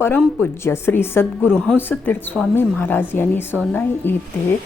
परमपूज्य श्री सद्गुरू हंसतीर्थ स्वामी महाराज यांनी सोनाई येथे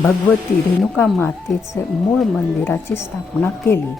भगवती रेणुका मातेचे मूळ मंदिराची स्थापना केली.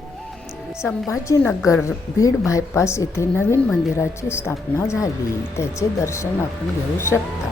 संभाजीनगर भीड बायपास येथे नवीन मंदिराची स्थापना झाली. त्याचे दर्शन आपण घेऊ शकता.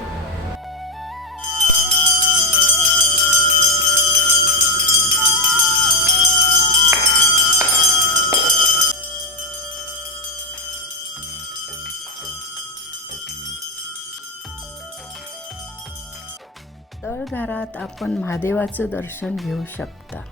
तळघरात आपण महादेवाचं दर्शन घेऊ शकता.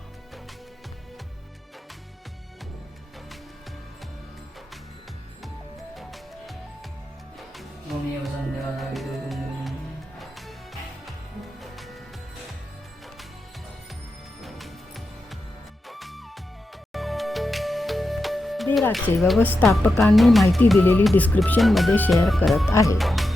मंदिराचे व्यवस्थापकांनी माहिती दिलेली डिस्क्रिप्शनमध्ये शेअर करत आहे.